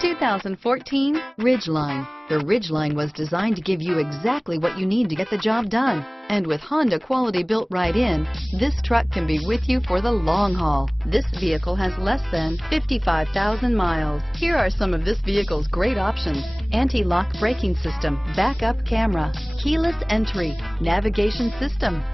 2014 Ridgeline. The Ridgeline was designed to give you exactly what you need to get the job done. And with Honda quality built right in, this truck can be with you for the long haul. This vehicle has less than 55,000 miles. Here are some of this vehicle's great options. Anti-lock braking system, backup camera, keyless entry, navigation system,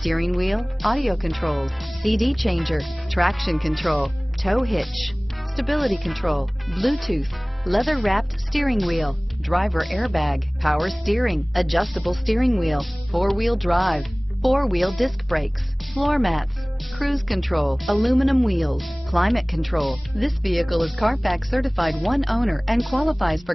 steering wheel, audio controls, CD changer, traction control, tow hitch, stability control, Bluetooth, leather wrapped steering wheel, driver airbag, power steering, adjustable steering wheel, four wheel drive, four wheel disc brakes, floor mats, cruise control, aluminum wheels, climate control. This vehicle is Carfax certified one owner and qualifies for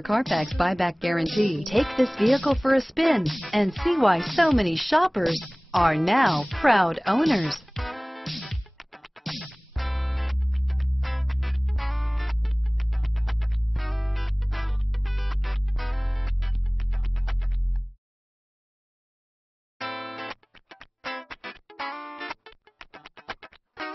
Carfax buyback guarantee. Take this vehicle for a spin and see why so many shoppers are now proud owners.